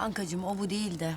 Kankacığım o bu değil de.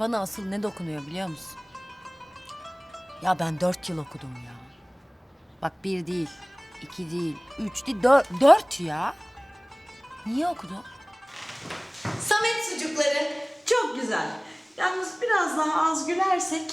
Bana asıl ne dokunuyor biliyor musun? Ya ben dört yıl okudum ya. Bak bir değil, iki değil, üç değil, dört, dört ya. Niye okudum? Samet sucukları. Çok güzel. Yalnız biraz daha az gülersek.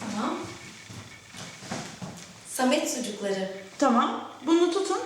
Tamam. Samet sucukları. Tamam. Bunu tutun.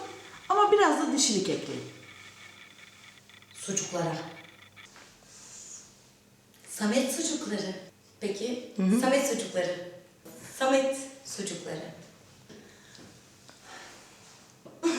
Ama biraz da dişilik ekleyin. Sucuklara. Samet sucukları. Peki. Samet sucukları. Samet sucukları.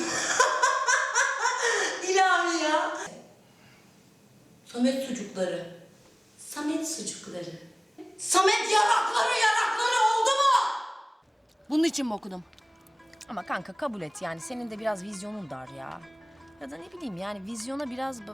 İlahi ya. Samet sucukları. Samet sucukları. Samet yarakları yarakları oldu mu? Bunun için mi okudum? Ama kanka kabul et yani senin de biraz vizyonun dar ya. Ya da ne bileyim yani vizyona biraz b-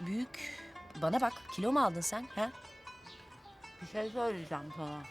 büyük. Bana bak kilo mu aldın sen? He? Bir şey söyleyeceğim sana.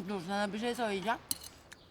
Dur sana bir şey söyleyeceğim.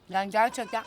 Yani gerçekten...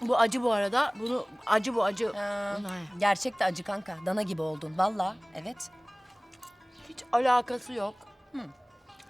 Bu acı bu arada. Bunu acı bu acı. gerçek de acı kanka. Dana gibi oldun. Valla evet. Hiç alakası yok.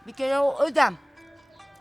Bir kere o ödem.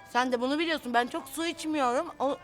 Sen de bunu biliyorsun. Ben çok su içmiyorum. O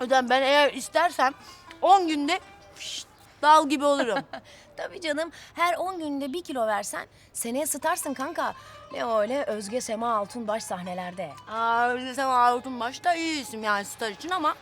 ödem ben eğer istersem 10 günde fışt, dal gibi olurum. Tabii canım. Her 10 günde bir kilo versen seneye sıtarsın kanka. Ne öyle Özge Sema Altunbaş sahnelerde. Aa Özge Sema Altunbaş da iyi isim yani star için ama...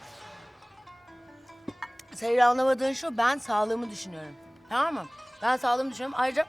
Senin anlamadığın şu ben sağlığımı düşünüyorum. Tamam mı? Ben sağlığımı düşünüyorum. Ayrıca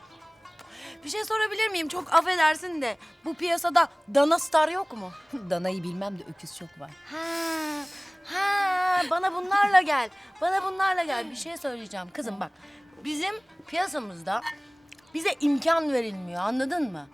bir şey sorabilir miyim? Çok affedersin de bu piyasada dana star yok mu? Danayı bilmem de öküz çok var. Ha, ha bana bunlarla gel. Bana bunlarla gel. Bir şey söyleyeceğim kızım bak. Bizim piyasamızda bize imkan verilmiyor anladın mı?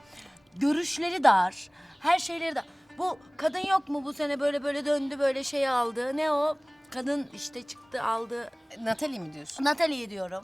Görüşleri dar, her şeyleri dar. Bu kadın yok mu bu sene böyle böyle döndü böyle şey aldı. Ne o? Kadın işte çıktı aldı. Natalie mi diyorsun? Natalie'yi diyorum.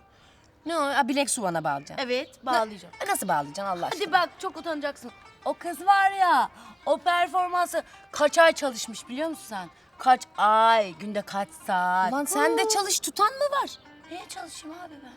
Ne o? Ha, bilek suvana bağlayacaksın. Evet bağlayacağım. Na- Nasıl bağlayacaksın Allah aşkına? Hadi bak çok utanacaksın. O kız var ya, o performansı kaç ay çalışmış biliyor musun sen? Kaç ay, günde kaç saat? Ulan sen de çalış tutan mı var? Neye çalışayım abi ben?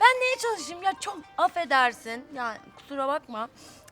Ben neye çalışayım ya çok affedersin. Yani kusura bakma.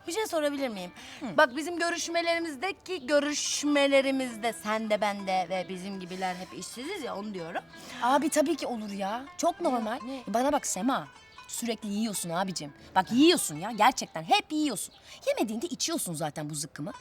Bir şey sorabilir miyim? Bak bizim görüşmelerimizdeki görüşmelerimizde sen de ben de ve bizim gibiler hep işsiziz ya onu diyorum. Abi tabii ki olur ya. Çok normal. ne? Bana bak Sema. Sürekli yiyorsun abicim. Bak yiyorsun ya gerçekten hep yiyorsun. Yemediğinde içiyorsun zaten bu zıkkımı.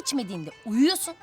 İçmediğinde uyuyorsun.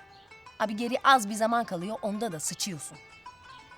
Abi geri az bir zaman kalıyor onda da sıçıyorsun.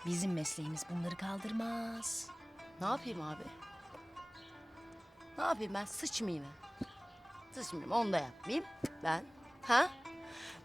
Bizim mesleğimiz bunları kaldırmaz. Ne yapayım abi? Ne yapayım ben sıçmayayım mı? Sıçmayayım onu da yapmayayım ben. Ha?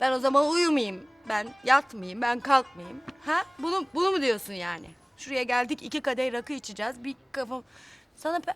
Ben o zaman uyumayayım. Ben yatmayayım, ben kalkmayayım. Ha? Bunu, bunu mu diyorsun yani? Şuraya geldik iki kadeh rakı içeceğiz. Bir kafam... Sana pe-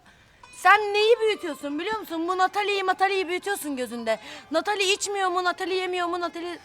Sen neyi büyütüyorsun biliyor musun? Bu Natalie'yi Natalie'yi büyütüyorsun gözünde. Natalie içmiyor mu, Natalie yemiyor mu, Natalie...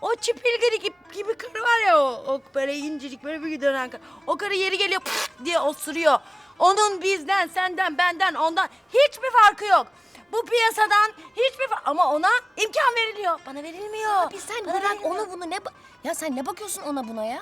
O çipilgiri gibi, gibi karı var ya o, o böyle incecik böyle bir dönen karı. O karı yeri geliyor pıf diye osuruyor. Onun bizden, senden, benden, ondan hiçbir farkı yok. Bu piyasadan hiçbir fa- ama ona imkan veriliyor. Bana verilmiyor. Abi sen Bana bırak verilmiyor. onu bunu ne... ba- Ya sen ne bakıyorsun ona buna ya?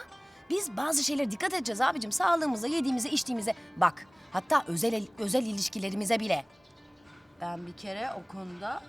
Biz bazı şeylere dikkat edeceğiz abicim. Sağlığımıza, yediğimize, içtiğimize. Bak hatta özel özel ilişkilerimize bile. Ben bir kere o konuda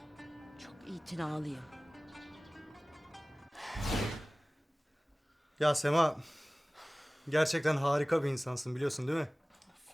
çok itinalıyım. Ya Sema, gerçekten harika bir insansın biliyorsun değil mi?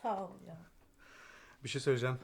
Sağ ol ya. Bir şey söyleyeceğim.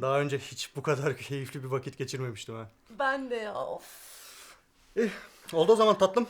Daha önce hiç bu kadar keyifli bir vakit geçirmemiştim ha. Ben de ya of. Eh, oldu o zaman tatlım.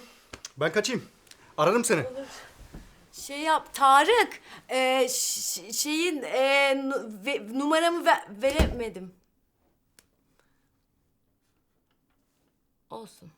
Ben kaçayım. Ararım seni. Şey yap Tarık. e, ş- şeyin e, nu- ve- numaramı ve- veremedim. Olsun.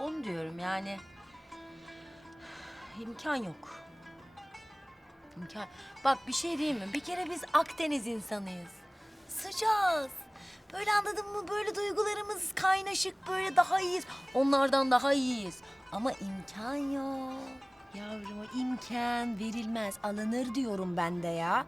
Onu diyorum yani. İmkan yok. İmkan. Bak bir şey diyeyim mi? Bir kere biz Akdeniz insanıyız. Sıcağız. Böyle anladın mı? Böyle duygularımız kaynaşık, böyle daha iyiyiz. Onlardan daha iyiyiz. Ama imkan yok. Yavrum imkan verilmez. Alınır diyorum ben de ya.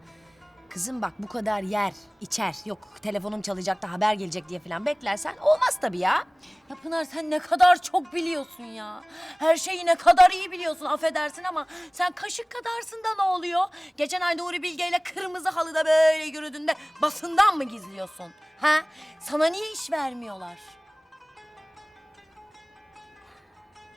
Kızım bak bu kadar yer, içer, yok telefonum çalacak da haber gelecek diye falan beklersen olmaz tabii ya. Ya Pınar sen ne kadar çok biliyorsun ya. Her şeyi ne kadar iyi biliyorsun affedersin ama sen kaşık kadarsın da ne oluyor? Geçen ay Nuri Bilge ile kırmızı halıda böyle yürüdüğünde basından mı gizliyorsun? Ha? Sana niye iş vermiyorlar?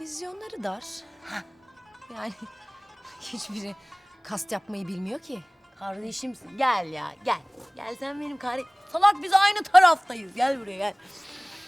Vizyonları dar. Yani hiçbiri kast yapmayı bilmiyor ki. Kardeşimsin gel ya gel. Gel sen benim kardeş. Salak biz aynı taraftayız gel buraya gel.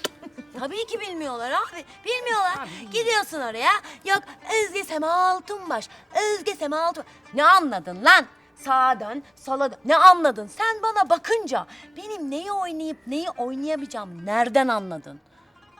Tabii ki bilmiyorlar abi. Bilmiyorlar. Gidiyorsun oraya. Yok Özge Sema Altunbaş. Özge Sema Altunbaş. Ne anladın lan? Sağa dön, sola dön. Ne anladın? Sen bana bakınca benim neyi oynayıp neyi oynayamayacağım nereden anladın?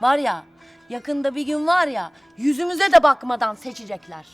Var ya yakında bir gün var ya yüzümüze de bakmadan seçecekler.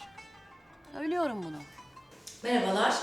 Söylüyorum bunu. Merhabalar.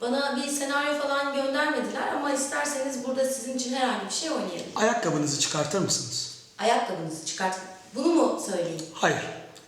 Bana bir senaryo falan göndermediler ama isterseniz burada sizin için herhangi bir şey oynayalım. Ayakkabınızı çıkartır mısınız? Ayakkabınızı çıkart. Bunu mu söyleyeyim? Hayır.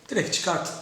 Direkt çıkartın.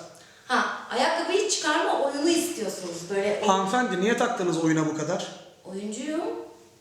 Ha, ayakkabıyı çıkarma oyunu istiyorsunuz. Böyle Hanımefendi niye taktınız oyuna bu kadar? oyuncuyum.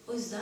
O yüzden.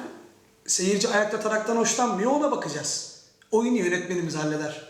Seyirci ayakta taraktan hoşlanmıyor ona bakacağız. Oyunu yönetmenimiz halleder.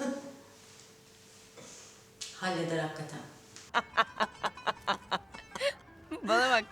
Halleder hakikaten. Bak.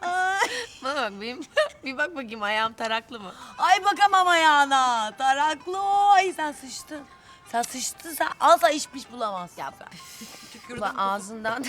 Bana bak benim. bir bak bakayım ayağım taraklı mı? Ay bakamam ayağına. Taraklı o. Ay sen sıçtın. Sen sıçtın sen asla iş piş bulamazsın. Ya ben. Ulan ağzından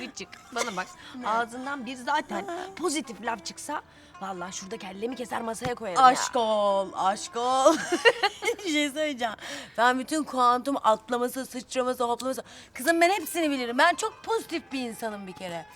Gıcık. Bana bak. ağzından bir zaten pozitif laf çıksa vallahi şurada kellemi keser masaya koyarım Aşk ya. ol, aşk ol. bir şey söyleyeceğim. Ben bütün kuantum atlaması, sıçraması, hoplaması... Kızım ben hepsini bilirim. Ben çok pozitif bir insanım bir kere.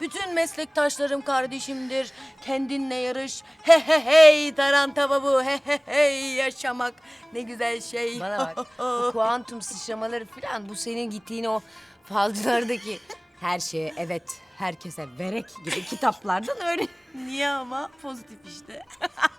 Bütün meslektaşlarım kardeşimdir. Kendinle yarış. He he hey tarantava bu. He he hey yaşamak. Ne güzel şey. Bana bak bu kuantum sıçramaları falan bu senin gittiğin o falcılardaki her şeye evet herkese verek gibi kitaplardan öyle. Niye ama? Pozitif işte.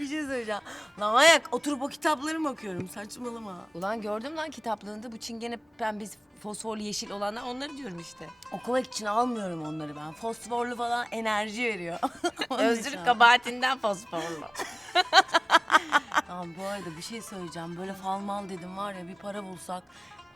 bir şey söyleyeceğim. Lan ayak oturup o kitapları mı okuyorum? Saçmalama. Ulan gördüm lan kitaplığında bu çingene pembesi fosforlu yeşil olanlar onları diyorum işte. Okumak için almıyorum onları ben. Fosforlu falan enerji veriyor. Onun için Özür al- kabahatinden fosforlu. Tamam bu arada bir şey söyleyeceğim. Böyle fal mal dedim var ya bir para bulsak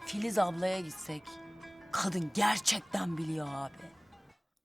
Filiz ablaya gitsek. Kadın gerçekten biliyor abi.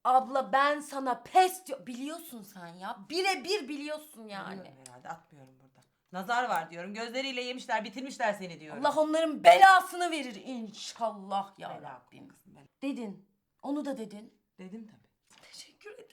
Abla ben sana pes diyor. Biliyorsun sen ya. Birebir biliyorsun yani. Atmıyorum burada. Nazar var diyorum. Gözleriyle yemişler, bitirmişler seni diyorum. Allah onların belasını verir inşallah ya Bela Rabbim. kızım, bela. Dedin. Onu da dedin. Dedim tabii. Teşekkür ederim.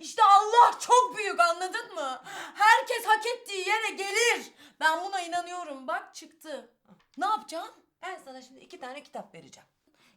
İşte Allah çok büyük anladın mı? Herkes hak ettiği yere gelir. Ben buna inanıyorum. Bak çıktı. Ne yapacağım? Ben sana şimdi iki tane kitap vereceğim.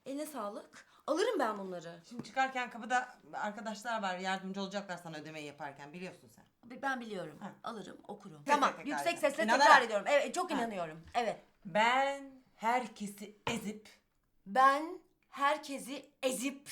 Eline sağlık. Alırım ben bunları. Şimdi çıkarken kapıda arkadaşlar var yardımcı olacaklar sana ödemeyi yaparken biliyorsun sen. Ben biliyorum. Ha. Alırım, okurum. Tekrar tamam, tekrar yüksek edin. sesle İnanarak. tekrar ediyorum. Evet, çok inanıyorum. Evet. Ben herkesi ezip Ben herkesi ezip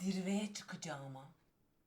zirveye çıkacağıma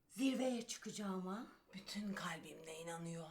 zirveye çıkacağıma bütün kalbimle inanıyor.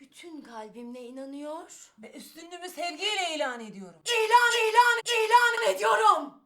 bütün kalbimle inanıyor. Ve üstünlüğümü sevgiyle ilan ediyorum. İlan, ilan, ilan ediyorum.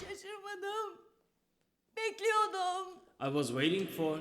Şaşırmadım. Bekliyordum. I was waiting for.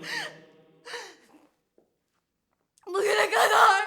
Bugüne kadar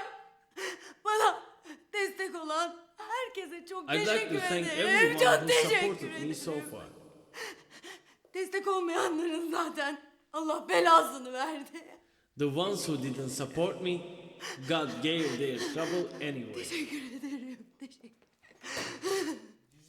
bana destek olan herkese çok I'd like teşekkür to thank ederim. everyone Çok who teşekkür supported me ederim. so far. Destek olmayanların zaten Allah belasını verdi. The ones who didn't support me, God gave their trouble anyway. Teşekkür ederim. Teşekkür.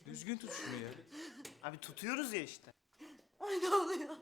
Düzgün tut şunu ya. Abi tutuyoruz ya işte. Ay ne oluyor?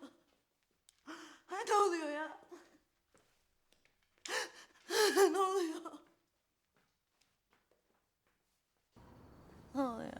Ay ne oluyor ya? ne oluyor? Ne oluyor?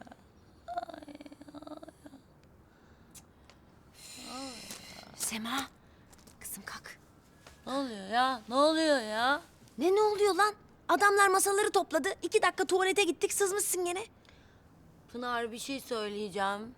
Ay, Sema. Kızım kalk. Ne oluyor ya? Ne oluyor ya? Ne ne oluyor lan? Adamlar masaları topladı. İki dakika tuvalete gittik sızmışsın gene. Pınar bir şey söyleyeceğim.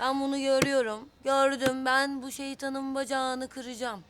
Ben bunu görüyorum. Gördüm ben bu şeytanın bacağını kıracağım.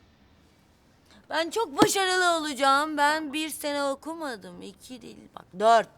Ben çok başarılı olacağım. Ben bir sene okumadım. iki değil bak dört.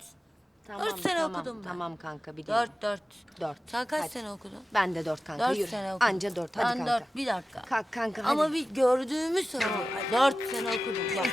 Dört sene tamam, okudum ben. Tamam kanka biliyorum. Dört dört. Dört. Sen kaç Hadi. sene okudun? Ben de dört kanka Dört yürü. sene okudum. Anca dört hadi ben kanka. dört bir dakika. Kalk kanka hadi. Ama bir gördüğümü söylüyorum. Dört sene okudum. Bak.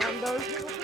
Ben dört sene okudum.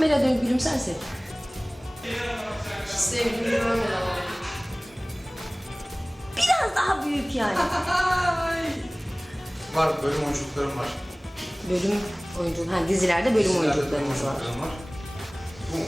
Kamera dön gülümserse. Biraz daha büyük yani. Var, bölüm oyunculuklarım var. Bölüm oyuncu, ha dizilerde bölüm oyunculuklarımız var. Oyunculuklarım var. Bu mu?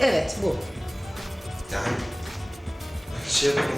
Evet bu. Yani şey yapalım.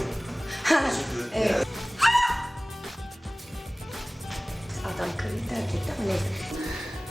Özür dilerim. Evet. Adam karıyı terk etti ama neyse.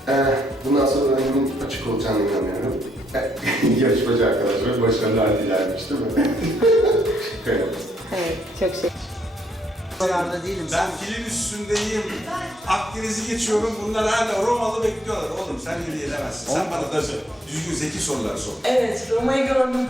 Ee, bundan sonra önümün açık olacağına inanıyorum. Yarışmacı arkadaşlar başarılar dilermiş değil mi? evet. Evet çok şey. Buralarda değilim. Ben film üstündeyim. Akdeniz'i geçiyorum. Bunlar hala Romalı bekliyorlar. Oğlum sen yürü edemezsin. Sen bana da düzgün zeki sorular sor. Evet Roma'yı gördüm.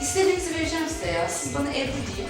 İstediğinizi vereceğim size ya. Siz bana Ebru deyin.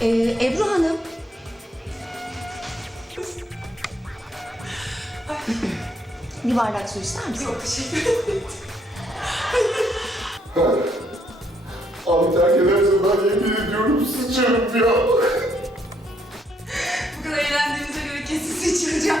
Ee, Ebru Hanım. Bir bardak su ister misin? Yok. Abi terk edersen ben yemin ediyorum sıçarım ya. Bu kadar eğlendiğinize göre kesin sıçrayacağım.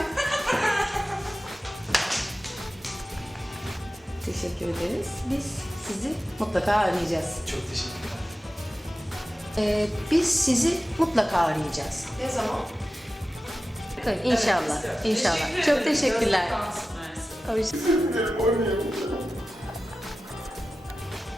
Teşekkür ederiz. Biz sizi mutlaka arayacağız. Çok teşekkürler. Ee, biz sizi mutlaka arayacağız. Ne zaman? İnşallah. İnşallah. Çok teşekkürler. Oynayamayacağım.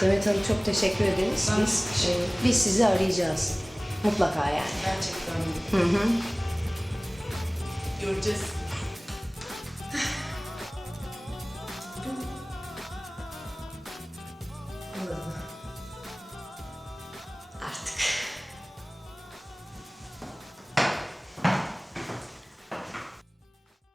Demet Hanım çok teşekkür ederiz. Biz, e, biz sizi arayacağız. Mutlaka yani. Gerçekten. Hı hı. Göreceğiz.